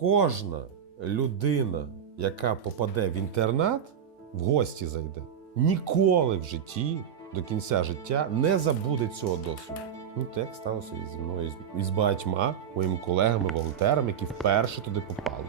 Кожна людина, яка попаде в інтернат, в гості зайде, ніколи в житті до кінця життя не забуде цього досвіду. Ну, так сталося і зі мною, і з- багатьма моїми колегами, волонтерами, які вперше туди попали.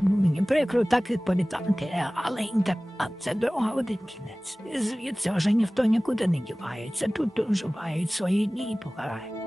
Мені прикро так відповідати, але інтернат це дорога один кінець. Звідси вже ніхто нікуди не дівається. Тут доживають свої дні і помирають.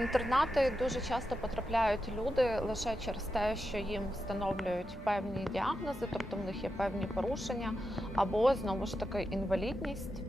Інтернати дуже часто потрапляють люди лише через те, що їм встановлюють певні діагнози, тобто в них є певні порушення, або знову ж таки інвалідність.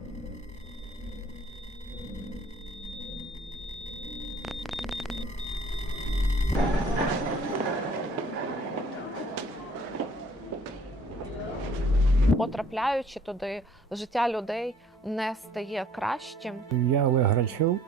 Потрапляючи туди, життя людей не стає кращим. Я Олег Грачов,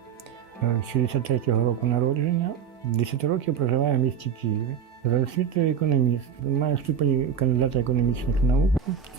63-го року народження. 10 років проживаю в місті Києві. За освітою економіст. Маю ступень кандидата економічних наук.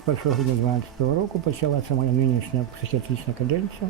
З 1 грудня 2012 року почалася моя нинішня психіатрична каденція,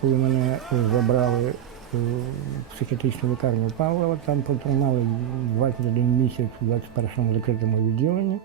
коли мене е, забрали е, в психіатричну лікарню Павлова. Там протримали 21 місяць у 21-му закритому відділенні.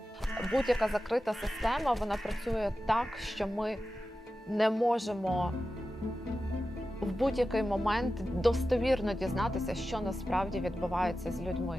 будь-яка закрита система вона працює так, що ми не можемо будь-який момент достовірно дізнатися, що насправді відбувається з людьми.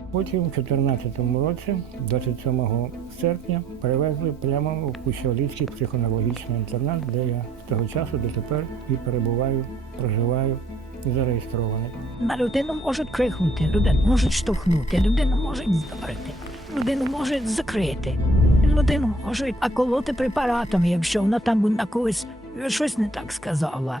Потім у 2014 році, 27 серпня, перевезли прямо в Кущевицький психоневрологічний інтернат, де я з того часу дотепер і перебуваю, проживаю і зареєстрований. На людину можуть крикнути, людину можуть штовхнути, людину можуть здавити, людину можуть закрити, людину можуть околоти препаратом, якщо вона там на когось щось не так сказала.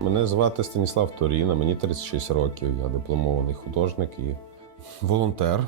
Мене звати Станіслав Торіна, мені 36 років. Я дипломований художник і волонтер.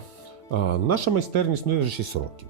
Наша майстерня існує вже 6 років.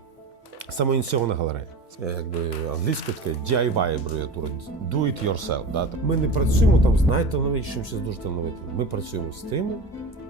Самоініційована галерея. Це якби англійською таке DIY абревіатура Do it yourself. Да? Ми не працюємо там з найталановитішим, з дуже талановитим. Ми працюємо з тими,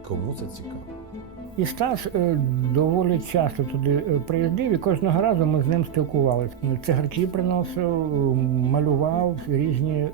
кому це цікаво. І Стас е, доволі часто туди е, приїздив, і кожного разу ми з ним спілкувалися. Цигарки приносив, малював різні е,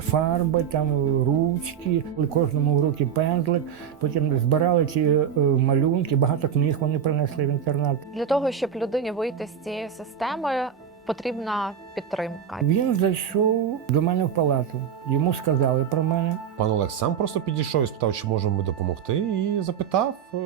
фарби, там ручки, кожному в руки пензлик. Потім збирали ці малюнки, багато книг вони принесли в інтернат. Для того, щоб людині вийти з цієї системи, потрібна підтримка. Він зайшов до мене в палату. Йому сказали про мене. Пан Олег сам просто підійшов і спитав, чи можемо ми допомогти, і запитав, е,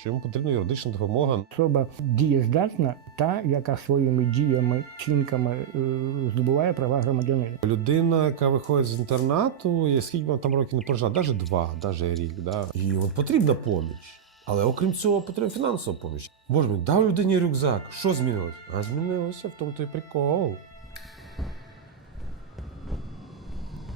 що йому потрібна юридична допомога. Особа дієздатна, та, яка своїми діями, чинками е, здобуває права громадянина. Людина, яка виходить з інтернату, і скільки вона там років не прожила, навіть два, навіть рік. Да? І от потрібна поміч. Але окрім цього, потрібна фінансова поміч. Боже мій, дав людині рюкзак. Що змінилось? А змінилося в тому то й прикол.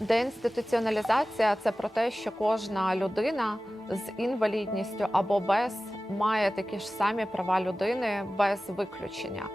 Деінституціоналізація це про те, що кожна людина з інвалідністю або без має такі ж самі права людини без виключення.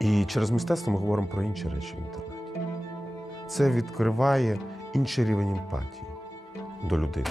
І через мистецтво ми говоримо про інші речі в інтернеті. Це відкриває інший рівень емпатії до людини.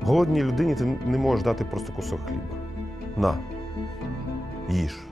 Голодній людині ти не можеш дати просто кусок хліба. На, їж.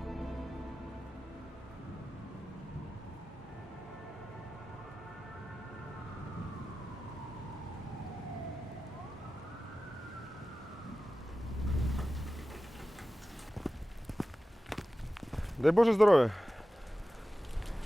Дай Боже здоров'я.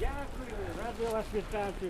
Дякую, радий вас вітати.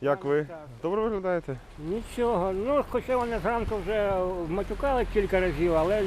Як ви? Добре виглядаєте? Нічого. Ну, хоча вони зранку вже матюкали кілька разів, але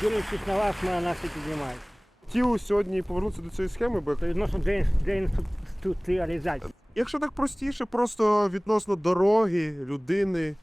дивлячись на вас, мене нас і піднімають. Хотів сьогодні повернутися до цієї схеми, бо відносно деін- деінституціалізації. якщо так простіше, просто відносно дороги, людини,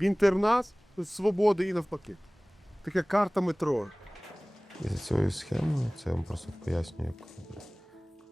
в інтернат, свободи і навпаки. Така карта метро. І за цією схемою це я вам просто пояснюю, як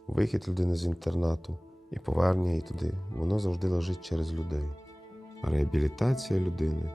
вихід людини з інтернату і повернення її туди, воно завжди лежить через людей. А реабілітація людини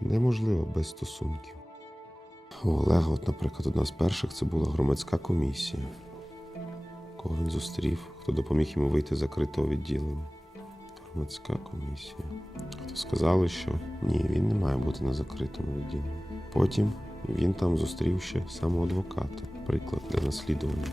неможлива без стосунків. У Олега, от, наприклад, одна з перших це була громадська комісія, кого він зустрів, хто допоміг йому вийти з закритого відділення. громадська комісія. То сказали, що ні, він не має бути на закритому відділенні. Потім він там зустрів ще самоадвоката. Приклад для наслідування.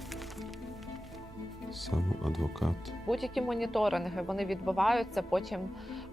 Самоадвокат. Будь-які моніторинги вони відбуваються, потім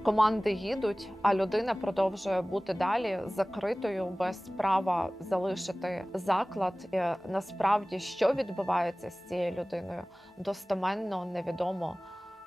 команди їдуть, а людина продовжує бути далі закритою без права залишити заклад. І насправді, що відбувається з цією людиною, достеменно невідомо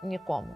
нікому.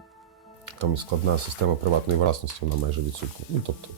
Там складна система приватної власності, вона майже відсутня. Ну, тобто,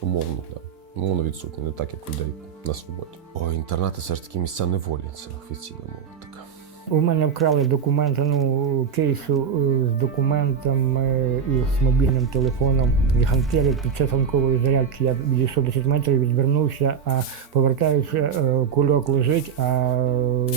умовно, да. Умовно відсутня, не так, як людей на свободі. О, інтернати все ж таки місця неволі, це офіційна мова така. У мене вкрали документи, ну, кейсу е, з документами і з мобільним телефоном. І гантелі під час ранкової зарядки я відійшов 10 метрів, відвернувся, а повертаюся, е, кульок лежить, а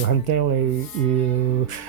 гантелей і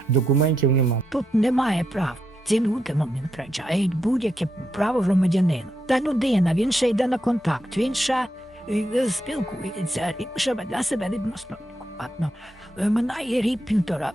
документів нема. Тут немає прав. Ці люди вони втрачають будь-яке право громадянина. Та людина, він ще йде на контакт, він ще е, спілкується, він ще веде себе відносно адекватно. Е, Минає рік півтора.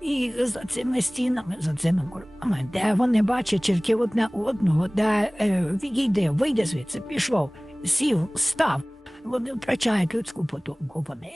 І за цими стінами, за цими курами, де вони бачать тільки одне одного, де е, відійде, вийде звідси, пішов, сів, став. Вони втрачають людську потомку. Вони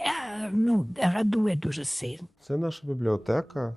ну, деградує дуже сильно. Це наша бібліотека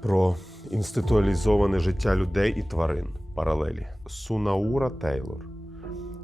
про інституалізоване життя людей і тварин. Паралелі. Сунаура Тейлор.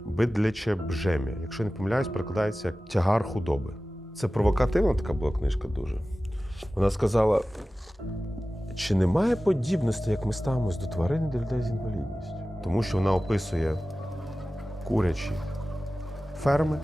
Бидляче бжемі. Якщо не помиляюсь, перекладається як тягар худоби. Це провокативна така була книжка дуже. Вона сказала: чи немає подібності, як ми ставимось до тварин і до людей з інвалідністю? Тому що вона описує курячі ферми,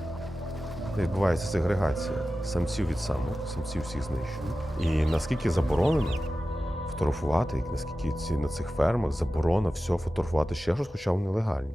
де відбувається сегрегація самців від самок, самців всіх знищують. І наскільки заборонено фотографувати, наскільки ці, на цих фермах заборона все фотографувати ще щось, хоча вони легальні.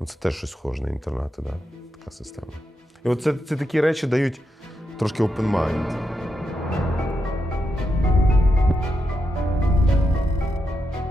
Ну, це теж щось схоже на інтернати, да? така система. І от це, це такі речі дають трошки open mind.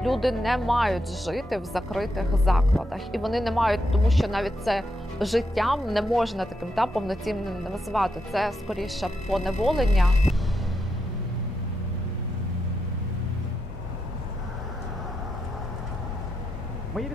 Люди не мають жити в закритих закладах, і вони не мають, тому що навіть це життям не можна таким та повноцінним назвати. Це скоріше поневолення.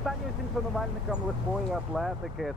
Вітання усім шанувальникам легкої атлетики.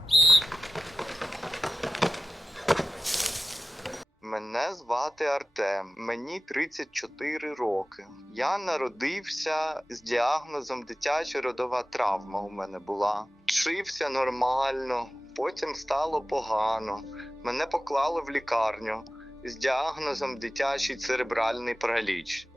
Мене звати Артем, мені 34 роки. Я народився з діагнозом дитяча родова травма. У мене була. Вчився нормально, потім стало погано. Мене поклали в лікарню з діагнозом дитячий церебральний параліч.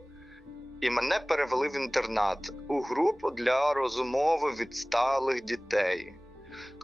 І мене перевели в інтернат у групу для розумово відсталих дітей.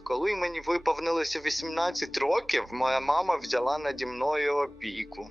Коли мені виповнилося 18 років, моя мама взяла наді мною опіку.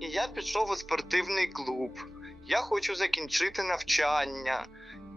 І я пішов у спортивний клуб. Я хочу закінчити навчання,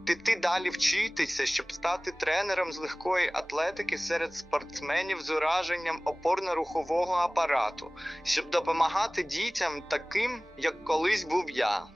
піти далі вчитися, щоб стати тренером з легкої атлетики серед спортсменів з ураженням опорно-рухового апарату, щоб допомагати дітям таким, як колись був я.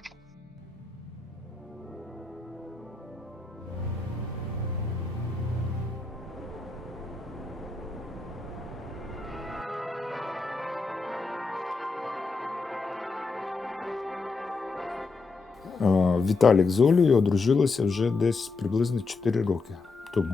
Віталік з Олею одружилися вже десь приблизно 4 роки тому.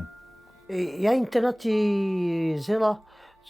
Я в інтернаті жила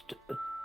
ту-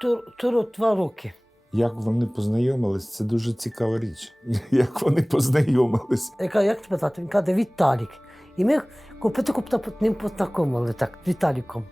ту- два роки. Як вони познайомились, це дуже цікава річ. Як вони познайомились. Я кажу, як тебе звати? Він каже, Віталік. І ми купити купта ним познайомили так, з Віталіком.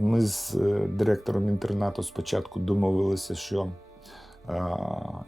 Ми з е, директором інтернату спочатку домовилися, що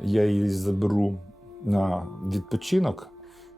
я її заберу на відпочинок.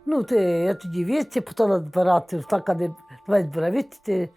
Ну, ти, я тоді вісті, почала збирати, так, каже, давай збирай ти,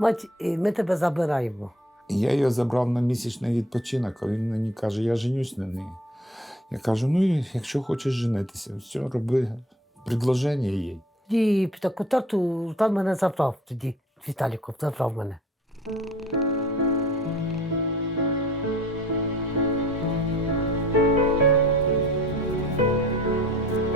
мать, і ми тебе забираємо. Я її забрав на місячний відпочинок, а він мені каже, я женюсь на неї. Я кажу: ну, якщо хочеш женитися, все, роби предложення їй. І після концерту там мене забрав тоді, з Віталіком, забрав мене.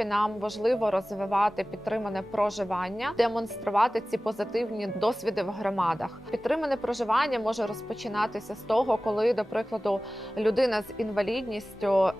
Етапі нам важливо розвивати підтримане проживання, демонструвати ці позитивні досвіди в громадах. Підтримане проживання може розпочинатися з того, коли, до прикладу, людина з інвалідністю, е,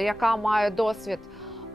яка має досвід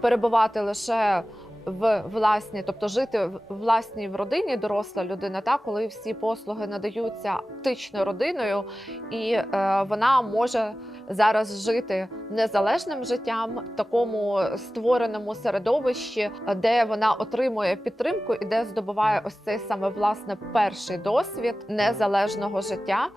перебувати лише в власній, тобто жити в власній в родині, доросла людина, та коли всі послуги надаються фактично родиною, і е, вона може зараз жити незалежним життям в такому створеному середовищі, де вона отримує підтримку і де здобуває ось цей саме власне перший досвід незалежного життя,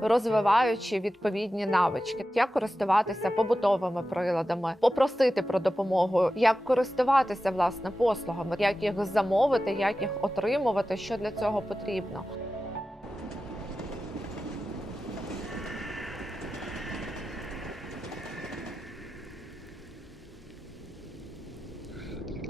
розвиваючи відповідні навички, як користуватися побутовими приладами, попросити про допомогу, як користуватися власне послугами, як їх замовити, як їх отримувати, що для цього потрібно.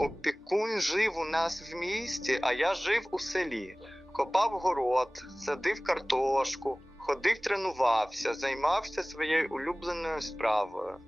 Опікун жив у нас в місті, а я жив у селі. Копав город, садив картошку, ходив, тренувався, займався своєю улюбленою справою.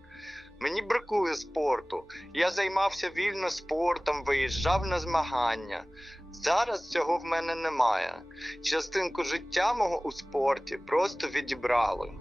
Мені бракує спорту. Я займався вільно спортом, виїжджав на змагання. Зараз цього в мене немає. Частинку життя мого у спорті просто відібрали.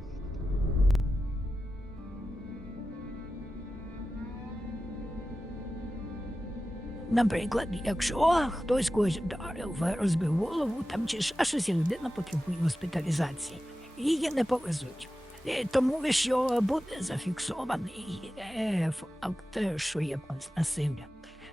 Наприклад, якщо хтось когось вдарив, розбив голову там чи ще щось, і людина потребує госпіталізації, її не повезуть. Е, Тому що буде зафіксований е, факт, що є насилля.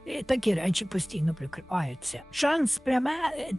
Е, Такі речі постійно прикриваються. Шанс пряме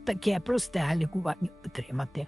таке просте лікування отримати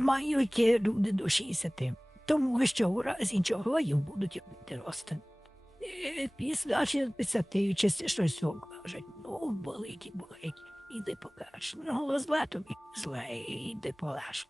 мають люди до 60, тому що у разі чого їм будуть робити розтин. Е, Після 60 частіше щось кажуть, ну, болить і іди покаж. Ну, зле тобі, зле, іди полежу.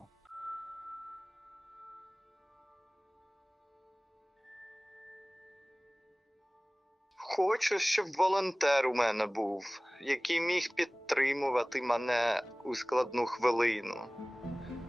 Хочу, щоб волонтер у мене був, який міг підтримувати мене у складну хвилину,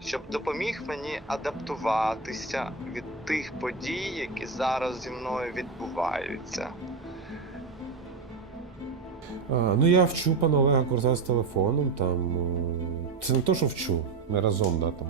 щоб допоміг мені адаптуватися від тих подій, які зараз зі мною відбуваються. Ну я вчу пана Олега Курза з телефоном. Там е, це не то, що вчу. Ми разом, да, там.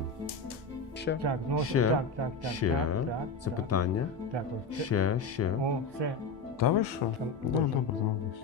Ще. Так, ну Ще? так, так, так. ще. Так, так, це так. питання. Так, ось це. Ще, ще. О, це. Та ви що? Там Добре, добре, домовились.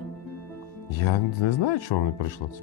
Я не знаю, чого не прийшло це.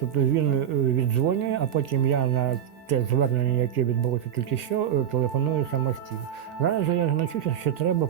Тобто він е, віддзвонює, а потім я на те звернення, яке відбулося тільки що, е, телефоную самостійно. Зараз же я навчився, що треба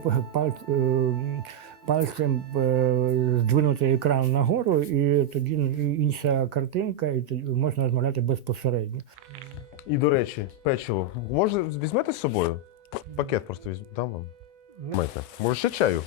пальцем е, здвинути екран нагору, і тоді інша картинка, і тоді можна розмовляти безпосередньо. І до речі, печиво. Може, візьмете з собою? Пакет просто візьму. Дам вам. Майте. Може ще чаю?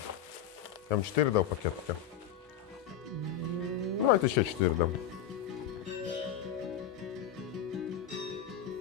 Я вам 4 дав пакет. Давайте ще 4 дам.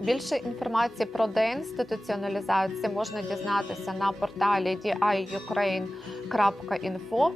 Більше інформації про деінституціоналізацію можна дізнатися на порталі diukraine.info.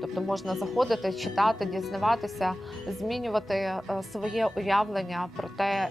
Тобто можна заходити, читати, дізнаватися, змінювати е, своє уявлення про те,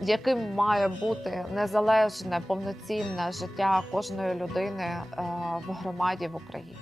яким має бути незалежне, повноцінне життя кожної людини е, в громаді в Україні.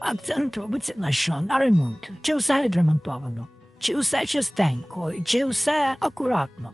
Акцент робиться на що? На ремонт. Чи все відремонтовано, чи все частенько, чи все акуратно.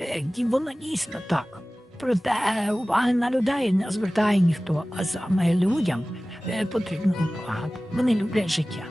Е, воно дійсно так. Проте уваги на людей не звертає ніхто, а саме людям е, потрібно увага. Вони люблять життя.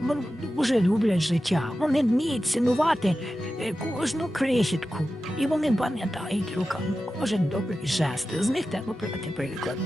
Вони дуже люблять життя. Вони вміють цінувати е, кожну крихітку. І вони пам'ятають руками кожен добрий жест. З них треба брати приклад.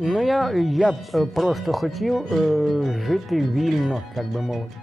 Ну, я, я просто хотів е, жити вільно, так би мовити.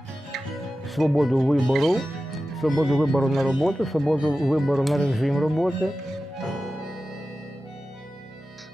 Свободу вибору, свободу вибору на роботу, свободу вибору на режим роботи.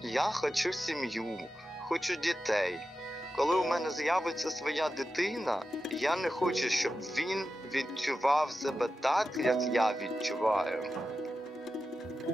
Я хочу сім'ю, хочу дітей. Коли у мене з'явиться своя дитина, я не хочу, щоб він відчував себе так, як я відчуваю.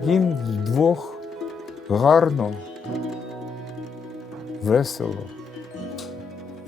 Їм вдвох гарно, весело.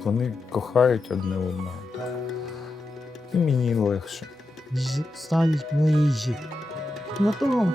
Вони кохають одне одного. І мені легше. Сталь мої. На тому.